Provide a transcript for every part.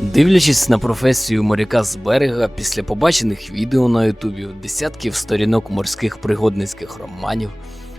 Дивлячись на професію моряка з берега після побачених відео на Ютубі, десятків сторінок морських пригодницьких романів,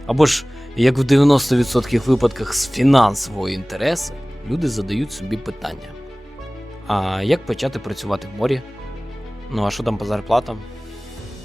або ж як в 90% випадках з фінансового інтересу, люди задають собі питання: а як почати працювати в морі? Ну а що там по зарплатам?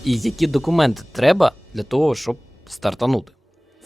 І які документи треба для того, щоб стартанути?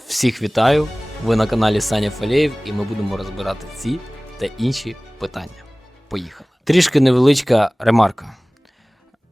Всіх вітаю! Ви на каналі Саня Фалєєв, і ми будемо розбирати ці та інші питання. Поїхали. Трішки невеличка ремарка.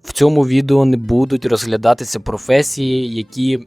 В цьому відео не будуть розглядатися професії, які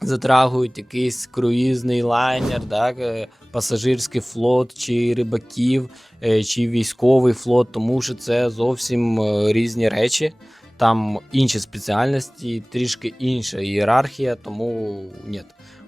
затрагують якийсь круїзний лайнер, так, е, пасажирський флот, чи рибаків, е, чи військовий флот, тому що це зовсім е, різні речі. Там інші спеціальності, трішки інша ієрархія, тому ні.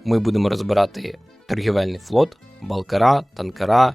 Ми будемо розбирати торгівельний флот, балкара, танкера,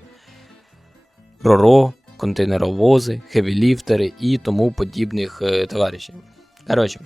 роро, контейнеровози, хевіліфтери і тому подібних е, товаришів. Коротше,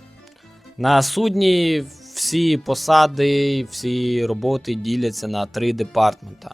на судні всі посади, всі роботи діляться на три департамента.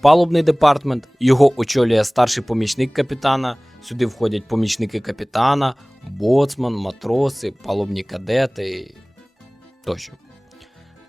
Палубний департамент, його очолює старший помічник капітана. Сюди входять помічники капітана, боцман, матроси, палубні кадети тощо.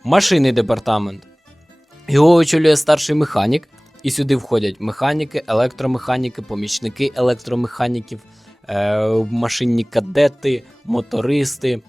Машинний департамент. Його очолює старший механік, і сюди входять механіки, електромеханіки, помічники електромеханіків, е, машинні кадети, мотористи,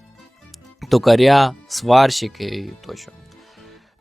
токаря, сварщики і тощо.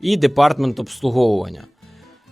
І департамент обслуговування.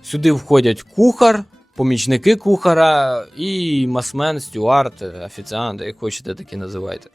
Сюди входять кухар, помічники кухара і масмен, стюард, офіціант, як хочете, так і називайте.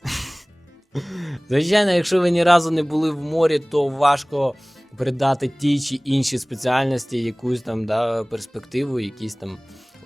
Звичайно, якщо ви ні разу не були в морі, то важко передати ті чи інші спеціальності, якусь там да, перспективу, якісь там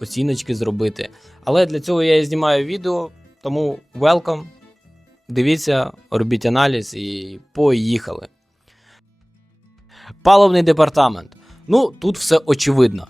оціночки зробити. Але для цього я і знімаю відео, тому welcome. Дивіться, робіть аналіз і поїхали. Паливний департамент. Ну, тут все очевидно.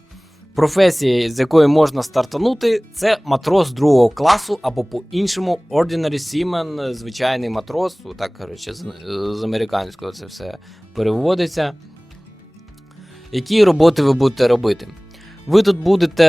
Професія, з якої можна стартанути, це матрос другого класу, або по-іншому Ordinary Seaman, звичайний матрос. Так, коротше, з, з американського це все переводиться. Які роботи ви будете робити? Ви тут будете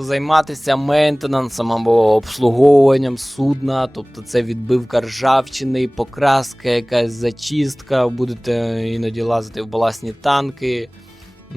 займатися мейнтенансом або обслуговуванням судна, тобто це відбивка ржавчини, покраска, якась зачистка, будете іноді лазити в баласні танки.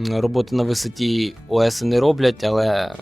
Роботи на висоті ОС не роблять, але,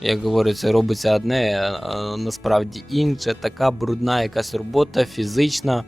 як говориться, робиться одне, а насправді інше. Така брудна якась робота, фізична.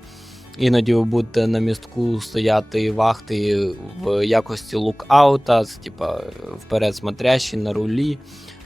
Іноді ви будете на містку стояти вахти в якості лукаута, типа вперед смотрящі на рулі.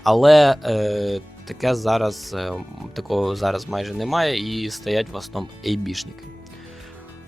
Але е, таке зараз, е, такого зараз майже немає, і стоять в основному ейбішники.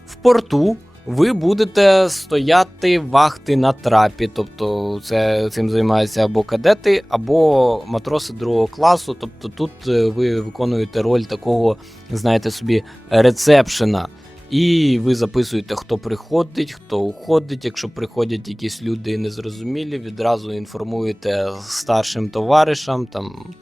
В порту ви будете стояти вахти на трапі, тобто це цим займаються або кадети, або матроси другого класу. Тобто тут е, ви виконуєте роль такого, знаєте собі, рецепшена. І ви записуєте, хто приходить, хто уходить. Якщо приходять якісь люди незрозумілі, відразу інформуєте старшим товаришам, там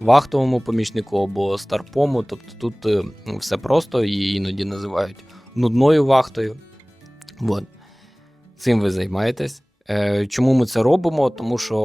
вахтовому помічнику або старпому. Тобто тут е, все просто і іноді називають нудною вахтою. Вот. Цим ви займаєтесь. Е, Чому ми це робимо? Тому що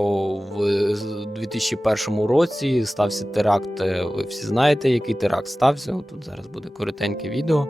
в 2001 році стався теракт. е, Ви всі знаєте, який теракт стався. Тут зараз буде коротеньке відео.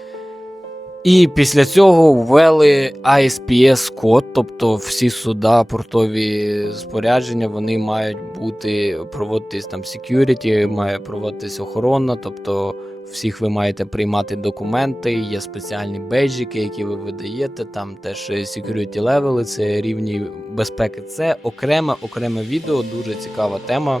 І після цього ввели ISPS код, тобто всі суда, портові спорядження, вони мають бути проводитись там security, має проводитись охорона, тобто всіх ви маєте приймати документи, є спеціальні бейджики, які ви видаєте, там теж security левели, це рівні безпеки. Це окреме, окреме відео, дуже цікава тема.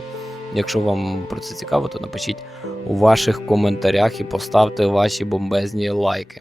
Якщо вам про це цікаво, то напишіть у ваших коментарях і поставте ваші бомбезні лайки.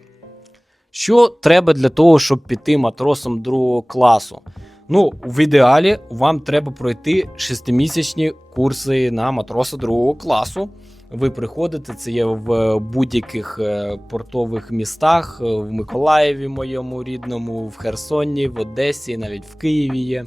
Що треба для того, щоб піти матросом другого класу? Ну, в ідеалі вам треба пройти шестимісячні курси на матроса другого класу. Ви приходите, це є в будь-яких е, портових містах, е, в Миколаєві, моєму рідному, в Херсоні, в Одесі, навіть в Києві є.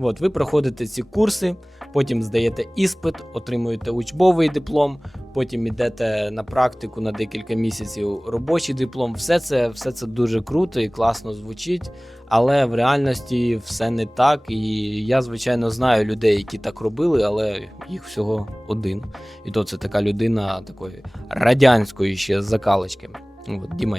От, ви проходите ці курси, потім здаєте іспит, отримуєте учбовий диплом, потім йдете на практику на декілька місяців робочий диплом. Все це, все це дуже круто і класно звучить, але в реальності все не так. І я, звичайно, знаю людей, які так робили, але їх всього один. І то це така людина такої радянської ще закалочки. От, Діма,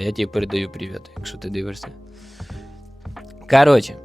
я тобі передаю привіт, якщо ти дивишся. Коротше,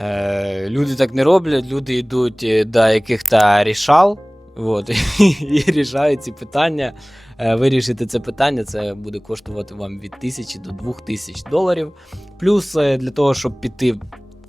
е, люди так не роблять, люди йдуть е, до яких-то рішал, от, і рішають ці питання. Е, Вирішити це питання, це буде коштувати вам від 1000 до 2000 доларів. Плюс е, для того, щоб піти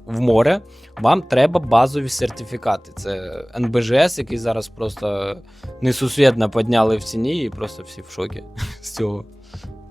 в море, вам треба базові сертифікати. Це НБЖС, який зараз просто несусвітно підняли в ціні, і просто всі в шокі з цього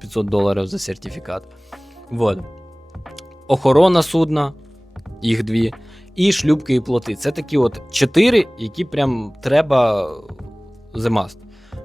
500 доларів за сертифікат. Вот. Охорона судна, їх дві, і шлюбки і плоти. Це такі от чотири, які прям треба the must.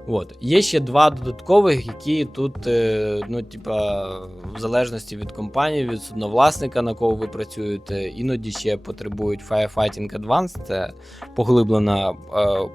От. Є ще два додаткових, які тут, е, ну, типа, в залежності від компанії, від судновласника, на кого ви працюєте, іноді ще потребують Firefighting Advanced, це поглиблена е,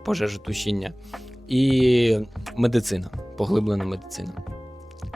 пожежотушіння, і медицина, поглиблена медицина.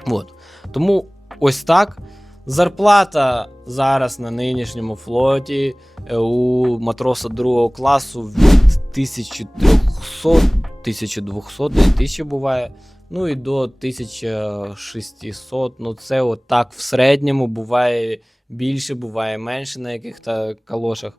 От. Тому ось так. Зарплата зараз на нинішньому флоті е, у матроса другого класу від 1300, 1200, 2000 буває. Ну і до 1600. Ну, це отак в середньому буває більше, буває менше на яких-то калошах.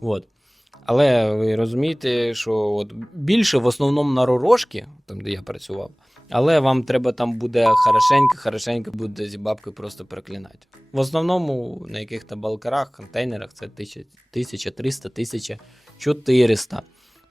От. Але ви розумієте, що от більше в основному на ророжки, там де я працював, але вам треба там буде хорошенько, хорошенько буде зі бабки просто проклинати. В основному на яких-то балкарах, контейнерах це 1300, 1400.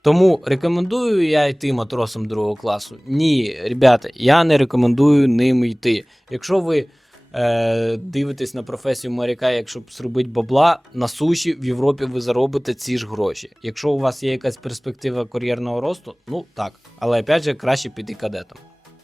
Тому рекомендую я йти матросом другого класу. Ні, ребята, я не рекомендую ним йти. Якщо ви е, дивитесь на професію моряка, якщо зробити бабла, на суші в Європі ви заробите ці ж гроші. Якщо у вас є якась перспектива кар'єрного росту, ну так. Але опять же, краще піти кадетом.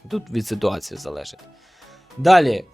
Тут від ситуації залежить. Далі,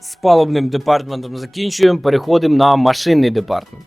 з палубним департаментом закінчуємо, переходимо на машинний департамент.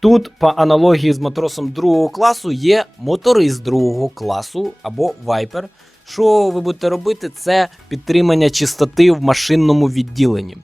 Тут, по аналогії з матросом другого класу, є моторист другого класу або вайпер. Що ви будете робити, це підтримання чистоти в машинному відділенні.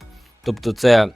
Тобто, це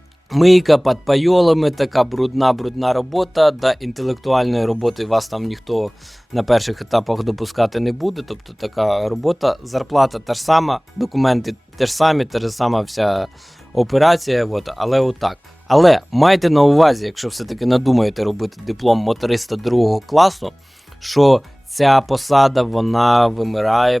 мийка під пайолами, така брудна-брудна робота. До інтелектуальної роботи вас там ніхто на перших етапах допускати не буде. Тобто така робота, зарплата та ж сама, документи теж самі, та ж сама вся операція. От, але отак. Але майте на увазі, якщо все-таки надумаєте робити диплом моториста другого класу, що ця посада вона вимирає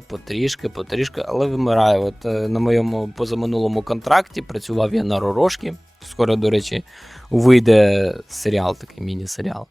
потрішки, потрішки, але вимирає. От е, на моєму позаминулому контракті працював я на Ророжки. Скоро, до речі, вийде серіал, такий міні-серіал.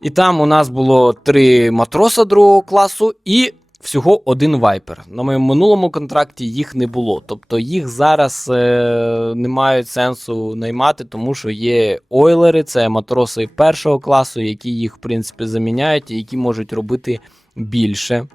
І там у нас було три матроса другого класу і всього один вайпер. На моєму минулому контракті їх не було. Тобто їх зараз е, не мають сенсу наймати, тому що є ойлери, це матроси першого класу, які їх, в принципі, заміняють і які можуть робити більше.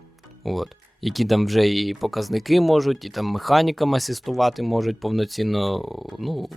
От. Які там вже і показники можуть, і там механікам асистувати можуть повноцінно. Ну,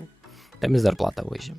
там і зарплата вища.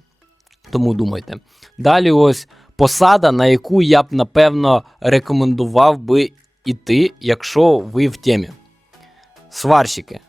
Тому думайте. Далі ось посада, на яку я б напевно рекомендував би іти, якщо ви в темі. Сварщики.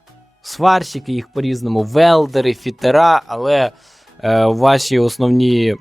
Сварщики, їх по-різному, велдери, фітера, але е, ваші основні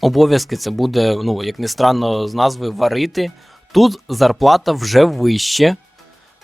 обов'язки це буде, ну, як не странно, з назви варити. Тут зарплата вже вище.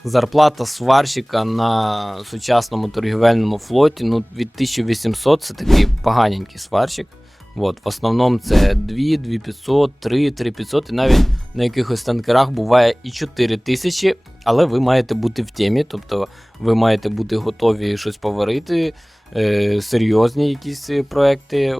Зарплата сварщика на сучасному торгівельному флоті ну, від 1800 це такий поганенький сварщик. От, в основному це 2, 2500, 3, 3500 і навіть на якихось танкерах буває і 4000, але ви маєте бути в темі, тобто ви маєте бути готові щось поварити, е, серйозні якісь проекти,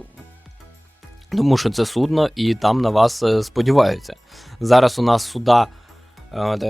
тому що це судно і там на вас е, сподіваються. Зараз у нас суда.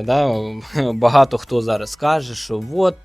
Да, багато хто зараз скаже, що от,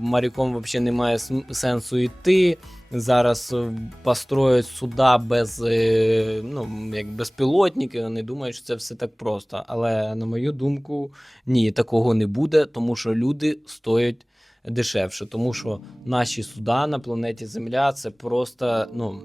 моряком взагалі немає сенсу йти. Зараз е, построять суда без, е, ну, як безпілотники, вони думають, що це все так просто. Але, на мою думку, ні, такого не буде, тому що люди стоять дешевше. Тому що наші суда на планеті Земля це просто, ну.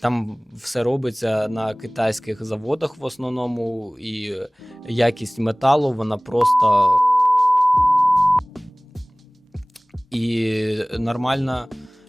Там все робиться на китайських заводах в основному, і якість металу вона просто. І нормально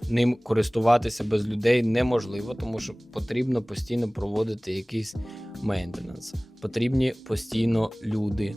ним користуватися без людей неможливо, тому що потрібно постійно проводити якийсь мейнтенанс. Потрібні постійно люди.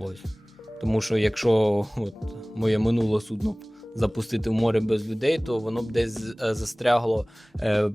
Ось. Тому що якщо от, моє минуле судно запустити в море без людей, то воно б десь е, застрягло е,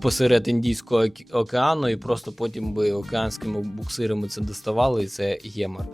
посеред Індійського оке- океану, і просто потім би океанськими буксирами це доставали, і це гемор.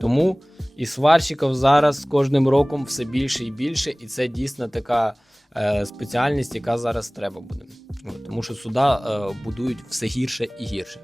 Тому і сварщиків зараз з кожним роком все більше і більше, і це дійсно така е, спеціальність, яка зараз треба буде. От, тому що суда е, будують все гірше і гірше.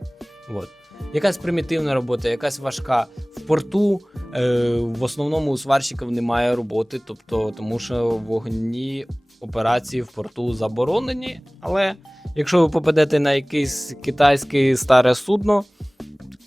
От. Якась примітивна робота, якась важка. В порту е, в основному у сварщиків немає роботи, тобто, тому що вогні операції в порту заборонені. Але якщо ви попадете на якесь китайське старе судно,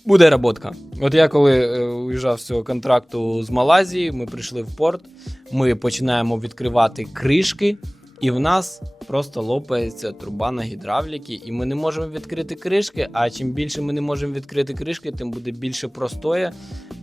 буде роботка. От я коли е, уїжджав з цього контракту з Малайзії, ми прийшли в порт, ми починаємо відкривати кришки, і в нас просто лопається труба на гідравліки, і ми не можемо відкрити кришки. А чим більше ми не можемо відкрити кришки, тим буде більше простоє,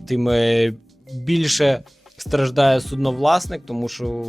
тим е, більше страждає судновласник, тому що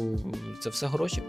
це все гроші.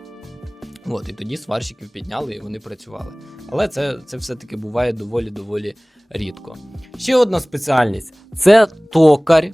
От, і тоді сварщиків підняли і вони працювали. Але це, це все-таки буває доволі-доволі рідко. Ще одна спеціальність це токар.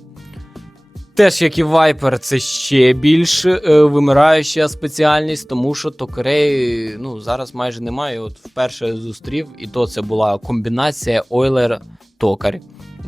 Теж, як і Viper, це ще більш е, вимираюча спеціальність, тому що токарей ну, зараз майже немає. От вперше зустрів, і то це була комбінація Ойлер-токар.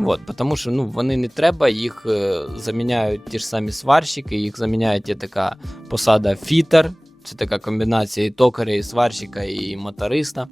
От, тому що ну, вони не треба, їх е, заміняють ті ж самі сварщики, їх заміняє є така посада фітер. Це така комбінація і токаря, і сварщика, і моториста.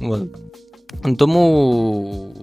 От. Тому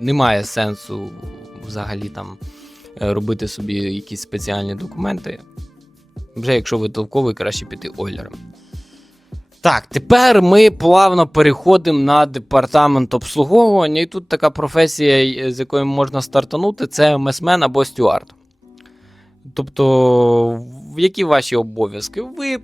немає сенсу взагалі там робити собі якісь спеціальні документи. Вже якщо ви толковий, краще піти ойлером. Так, тепер ми плавно переходимо на департамент обслуговування, і тут така професія, з якою можна стартанути, це месмен або стюард. Тобто, які ваші обов'язки? Ви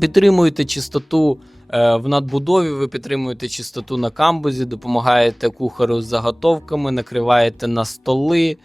підтримуєте чистоту е, в надбудові, ви підтримуєте чистоту на камбузі, допомагаєте кухару з заготовками, накриваєте на столи.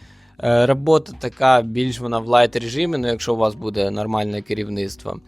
Е, робота така більш вона в лайт режимі, ну якщо у вас буде нормальне керівництво.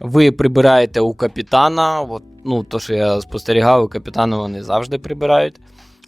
Ви прибираєте у капітана. От, ну, то, що я спостерігав, у капітана вони завжди прибирають.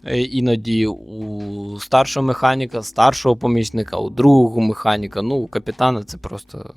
Е, Іноді у старшого механіка, старшого помічника, у другого механіка. Ну, у капітана це просто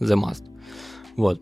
the must. Вот.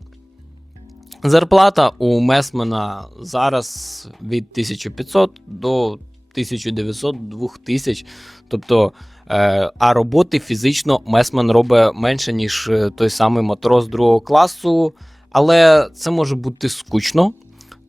Зарплата у Месмена зараз від 1500 до 1900-2000. Тобто, е, а роботи фізично Месмен робить менше, ніж е, той самий матрос другого класу. Але це може бути скучно,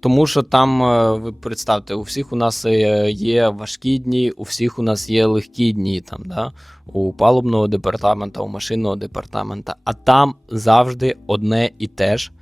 тому що там, е, ви представте, у всіх у нас е, є важкі дні, у всіх у нас є легкі дні, там, да? у палубного департамента, у машинного департамента, а там завжди одне і те ж.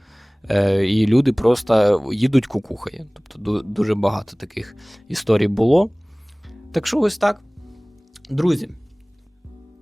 Е, і люди просто їдуть кукухає. Тобто дуже багато таких історій було. Так що ось так. Друзі,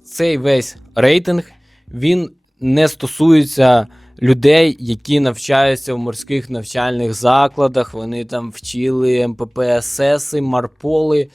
цей весь рейтинг він не стосується людей, які навчаються в морських навчальних закладах. Вони там вчили МППСС, Марполи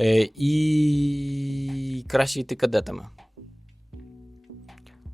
е, і краще йти кадетами.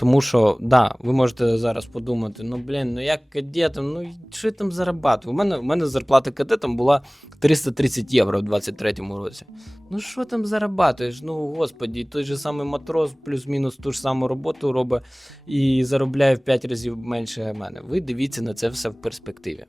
Тому що, да, ви можете зараз подумати: ну блін, ну як кадетом, ну що я там зарабатую? У мене, у мене зарплата кадетом була 330 євро в 23-му році. Ну що там зарабатуєш? Ну господі, той же самий матрос, плюс-мінус ту ж саму роботу робить і заробляє в 5 разів менше мене. Ви дивіться на це все в перспективі.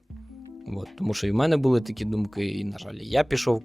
От, тому що і в мене були такі думки, і, на жаль, я пішов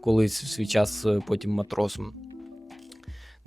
колись в свій час е, потім матросом.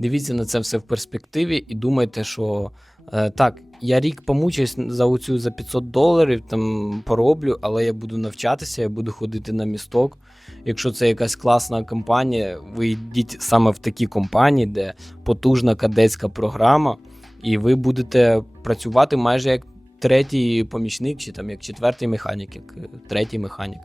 Дивіться на це все в перспективі і думайте, що е, так, я рік помучусь за оцю за 500 доларів, там пороблю, але я буду навчатися, я буду ходити на місток. Якщо це якась класна компанія, ви йдіть саме в такі компанії, де потужна кадетська програма, і ви будете працювати майже як третій помічник, чи там як четвертий механік, як е, третій механік.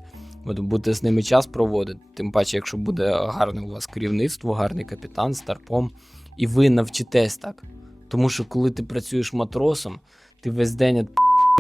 Будете з ними час проводити, тим паче, якщо буде гарне у вас керівництво, гарний капітан, старпом, і ви навчитесь так. Тому що коли ти працюєш матросом, ти весь день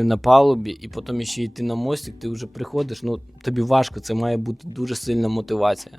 на палубі, і потім ще йти на мостик, ти вже приходиш, ну тобі важко, це має бути дуже сильна мотивація.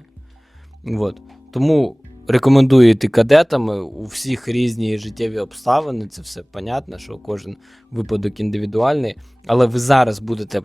От. Тому рекомендую йти кадетами. У всіх різні життєві обставини, це все понятно, що кожен випадок індивідуальний, але ви зараз будете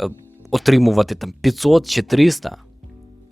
е, отримувати там 500 чи 300,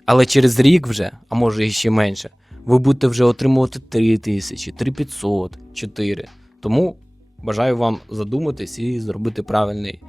але через рік вже, а може і ще менше, ви будете вже отримувати 3 тисячі, 3500, 4. Тому бажаю вам задуматись і зробити правильний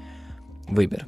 вибір.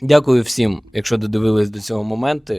Дякую всім, якщо додивились до цього моменту.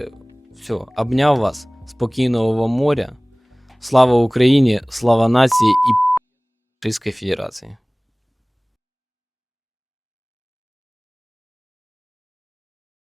Все, обняв вас, спокійного вам моря. Слава Україні, слава нації і Російської Федерації.